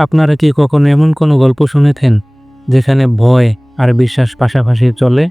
আপনারা কি কখনো এমন কোনো গল্প শুনেছেন যেখানে ভয় আর বিশ্বাস পাশাপাশি চলে?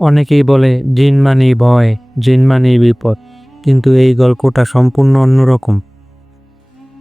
অনেকেই বলে, জিন মানেই ভয়, জিন মানেই বিপদ। কিন্তু এই গল্পটা সম্পূর্ণ অন্যরকম।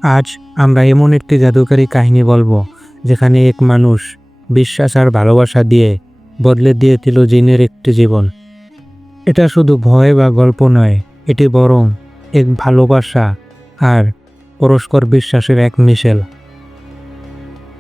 আজ আমরা এমন একটি জাদুকারী কাহিনী বলব, যেখানে এক মানুষ বিশ্বাস আর ভালোবাসা দিয়ে বদলে দিয়েছিল জিনের একটি জীবন। এটা শুধু ভয় বা গল্প নয়, এটি বরং এক ভালোবাসা আর পরস্পর বিশ্বাসের এক মিশেল।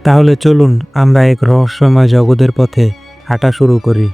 তাহলে চলুন আমরা এক রহস্যময় জগতের পথে হাঁটা শুরু করি।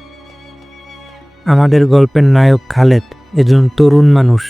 আমাদের গল্পের নায়ক খালেদ একজন তরুণ মানুষ।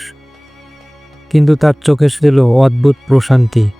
কিন্তু তার চোখে ছিল অদ্ভুত প্রশান্তি।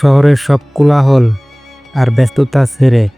শহরের সব কোলাহল আর ব্যস্ততা ছেড়ে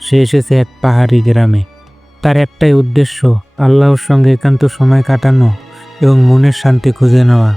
সে এসেছে এক পাহাড়ি গ্রামে। তার একটাই উদ্দেশ্য, আল্লাহর সঙ্গে একান্ত সময় কাটানো এবং মনের শান্তি খুঁজে নেওয়া।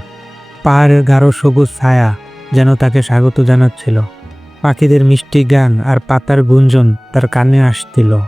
পাহাড়ের গাঢ় সবুজ ছায়া যেন তাকে স্বাগত জানাচ্ছিল। পাখিদের মিষ্টি গান আর পাতার গুঞ্জন তার কানে আসছিল।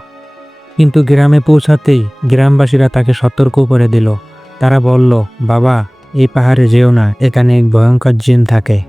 কিন্তু গ্রামে পৌঁছাতেই গ্রামবাসীরা তাকে সতর্ক করে দিল। তারা বলল, বাবা, এই পাহাড়ে যেও না, এখানে এক ভয়ঙ্কর জিন থাকে।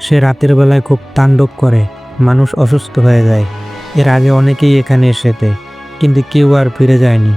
সে রাতের বেলায় খুব তাণ্ডব করে, মানুষ অসুস্থ হয়ে যায়। এর আগে অনেকেই এখানে এসেতে কিন্তু কেউ আর ফিরে যায়নি।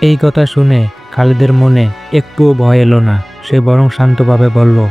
এই কথা শুনে খালিদের মনে একটুও ভয় এলো না। সে বরং শান্তভাবে বলল,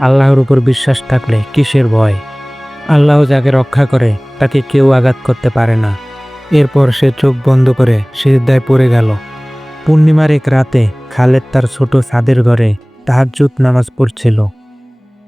আল্লাহর উপর বিশ্বাস থাকলে কিসের ভয়? আল্লাহ যাকে রক্ষা করে, তাকে কেউ আঘাত করতে পারে না। এরপর সে চোখ বন্ধ করে সিজদায় পড়ে গেল। পূর্ণিমার এক রাতে খালেদ তার ছোট ছাদের ঘরে তাহাজ্জুদ নামাজ পড়ছিল।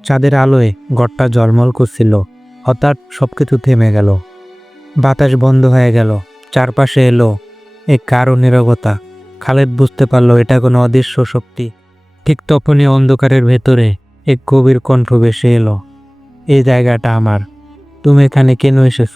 চাঁদের আলোয় ঘরটা জলমল করছিল। হঠাৎ সব কিছু থেমে গেল। বাতাস বন্ধ হয়ে গেল। চারপাশে এলো এক কারও নিরবতা। খালেদ বুঝতে পারল, এটা কোনো অদৃশ্য শক্তি। ঠিক তখনই অন্ধকারের ভেতরে এক গভীর কণ্ঠ ভেসে এলো। এই জায়গাটা আমার। তুমি এখানে কেন এসেছ?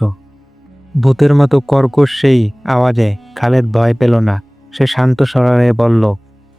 ভূতের মতো কর্কশ সেই আওয়াজে খালেদ ভয় পেল না। সে শান্ত স্বরে বলল,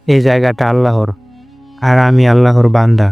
এই জায়গাটা আল্লাহর, আর আমি আল্লাহর বান্দা।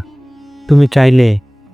তুমি চাইলে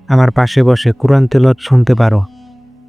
আমার পাশে বসে কোরআন তেলত শুনতে পারো।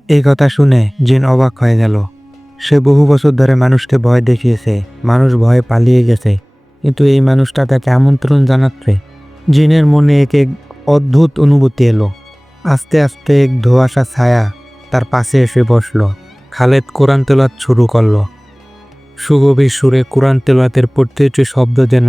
এই কথা শুনে জিন অবাক হয়ে গেল। সে বহু বছর ধরে মানুষকে ভয় দেখিয়েছে, মানুষ ভয়ে পালিয়ে গেছে। কিন্তু এই মানুষটা তাকে আমন্ত্রণ জানাচ্ছে জিনের মনে এক এক অদ্ভুত অনুভূতি এলো। আস্তে আস্তে এক ধোঁয়াশা ছায়া তার পাশে এসে বসল। খালেদ কোরআন তেলাত শুরু করল। সুগভীর সুরে কোরআন তেলাতের প্রত্যেকটি শব্দ যেন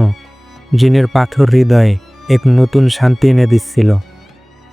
জিনের পাথর হৃদয়ে এক নতুন শান্তি এনে দিচ্ছিল।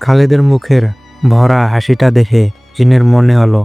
খালেদের মুখের ভরা হাসিটা দেখে জিনের মনে হলো,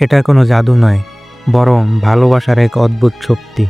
এটা কোনো জাদু নয়, বরং ভালোবাসার এক অদ্ভুত শক্তি।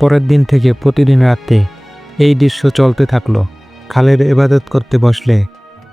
পরের দিন থেকে প্রতিদিন রাতে এই দৃশ্য চলতে থাকল। খালেদ এবাদত করতে বসলে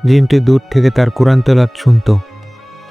জিনটি দূর থেকে তার কোরআন তেলাত শুনত।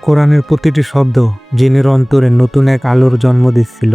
কোরআনের প্রতিটি শব্দ জিনের অন্তরে নতুন এক আলোর জন্ম দিচ্ছিল।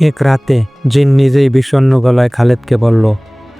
এক রাতে জিন নিজেই বিষণ্ণ গলায় খালেদকে বলল,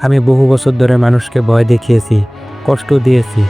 আমি বহু বছর ধরে মানুষকে ভয় দেখিয়েছি, কষ্ট দিয়েছি,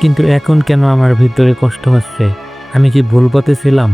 কিন্তু এখন কেন আমার ভিতরে কষ্ট হচ্ছে? আমি কি ভুল পথে ছিলাম?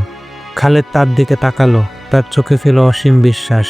খালেদ তার দিকে তাকালো, তার চোখে ছিল অসীম বিশ্বাস।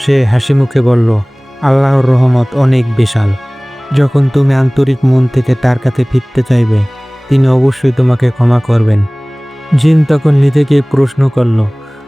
সে হাসি মুখে বলল, আল্লাহর রহমত অনেক বিশাল। যখন তুমি আন্তরিক মন থেকে তার কাছে ফিরতে চাইবে, তিনি অবশ্যই তোমাকে ক্ষমা করবেন। জিন তখন নিজেকে প্রশ্ন করল,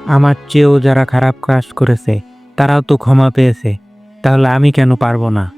আমার চেয়েও যারা খারাপ কাজ করেছে, তারাও তো ক্ষমা পেয়েছে, তাহলে আমি কেন পারব না?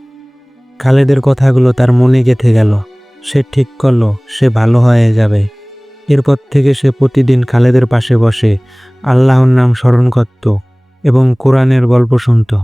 খালেদের কথাগুলো তার মনে গেঁথে গেল। সে ঠিক করল, সে ভালো হয়ে যাবে। এরপর থেকে সে প্রতিদিন খালেদের পাশে বসে আল্লাহর নাম স্মরণ করত এবং কোরআনের গল্প শুনত।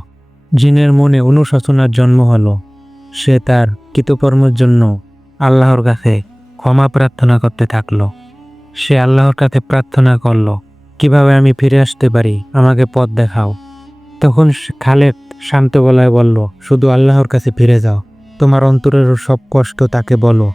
জিনের মনে অনুশোচনার জন্ম হলো। সে তার কৃতকর্মের জন্য আল্লাহর কাছে ক্ষমা প্রার্থনা করতে থাকল। সে আল্লাহর কাছে প্রার্থনা করল, কীভাবে আমি ফিরে আসতে পারি? আমাকে পথ দেখাও। তখন খালেদ শান্ত গলায় বলল, শুধু আল্লাহর কাছে ফিরে যাও। তোমার অন্তরের সব কষ্ট তাকে বলো।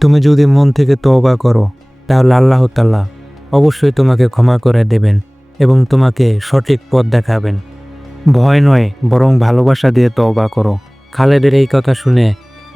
তুমি যদি মন থেকে তওবা করো, তাহলে আল্লাহ তাল্লাহ অবশ্যই তোমাকে ক্ষমা করে দেবেন এবং তোমাকে সঠিক পথ দেখাবেন। ভয় নয়, বরং ভালোবাসা দিয়ে তওবা করো। খালেদের এই কথা শুনে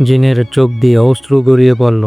জিনের চোখ দিয়ে অশ্রু গড়িয়ে পড়ল।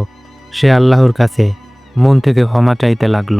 সে আল্লাহর কাছে মন থেকে ক্ষমা চাইতে লাগল।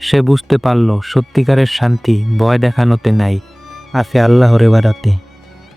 সে বুঝতে পারল, সত্যিকারের শান্তি ভয় দেখানোতে নাই। আছে আল্লাহর এবারাতে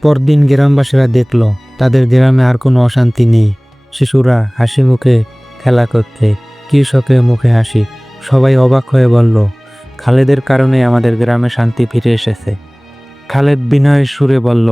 পরদিন গ্রামবাসীরা দেখল, তাদের গ্রামে আর কোনো অশান্তি নেই। শিশুরা হাসি মুখে খেলা করছে কৃষকের মুখে হাসি। সবাই অবাক হয়ে বলল, খালেদের কারণে আমাদের গ্রামে শান্তি ফিরে এসেছে। খালেদ বিনয়ের সুরে বলল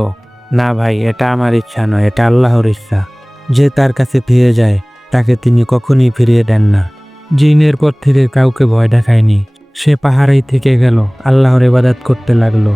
না ভাই, এটা আমার ইচ্ছা নয়, এটা আল্লাহর ইচ্ছা। যে তার কাছে ফিরে যায়, তাকে তিনি কখনই ফিরিয়ে দেন না। জিনের পর থেকে কাউকে ভয় দেখায়নি। সে পাহাড়েই থেকে গেল, আল্লাহর ইবাদত করতে লাগল।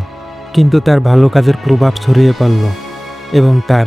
কিন্তু তার ভালো কাজের প্রভাব ছড়িয়ে পড়ল এবং তার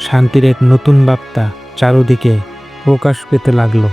শান্তির এক নতুন বার্তা চারদিকে প্রকাশ পেতে লাগল।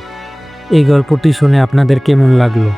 এই গল্পটি শুনে আপনাদের কেমন লাগল?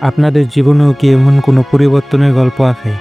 আপনাদের জীবনেও কি এমন কোনো পরিবর্তনের গল্প আছে?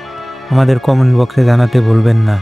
আমাদের কমেন্ট বক্সে জানাতে ভুলবেন না।